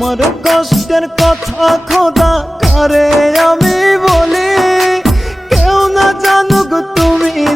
আমার কষ্টের কথা খোদা কারে আমি বলি?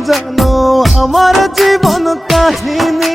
জানো, আমার জীবন কাহিনী,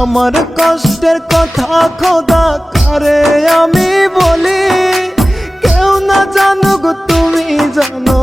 আমার কষ্টের কথা খোদা কারে আমি বলি। কেউ না জানুক, তুমি জানো,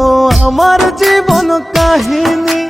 আমার জীবন কাহিনী।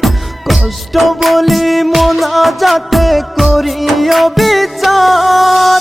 কষ্ট বলি মোনা যাতে করিও বিচার।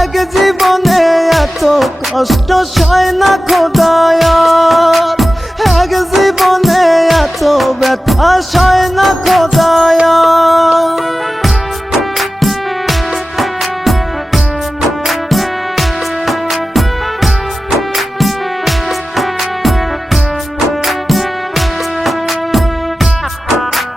এক জীবনে এত কষ্ট সয় না এত ব্যথা সয় না খোদায়ার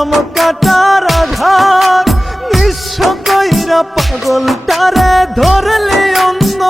পেলাম কাটার আঘাত নিঃস্ব কইরা পাগলটারে ধরলি অন্য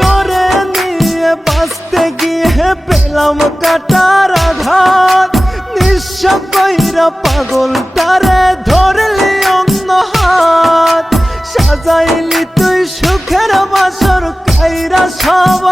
তোরে নিয়ে বাঁচতে গিয়ে পেলাম কাটার আঘাত নিঃস্ব কইরা পাগলটারে ধরলি সব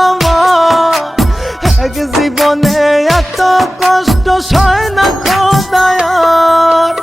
এক জীবনে এত কষ্ট সয় না খোদায়ার।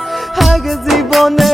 এক জীবনে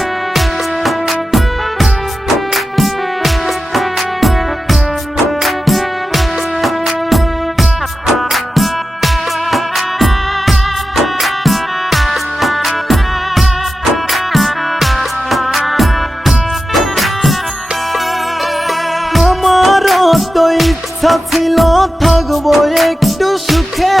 ইচ্ছা ছিল থাকব একটু সুখে।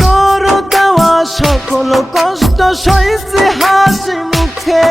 তোর দেওয়া সকল কষ্ট, সইছে হাসি মুখে।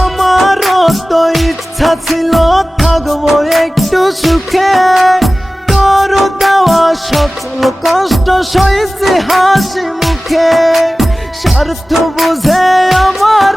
আমারও তো ইচ্ছা ছিল থাকব একটু সুখে। তোর দেওয়া সকল কষ্ট, সইছে হাসি মুখে। স্বার্থ বুঝে আমার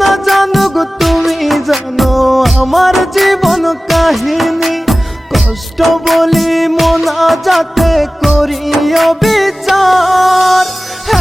না জানুক তুমি জানো আমার জীবন কাহিনী। কষ্ট বলি মোনা যাতে করিও বিচার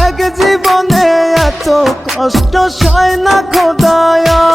এক জীবনে এত কষ্ট সয় না খোদায়ার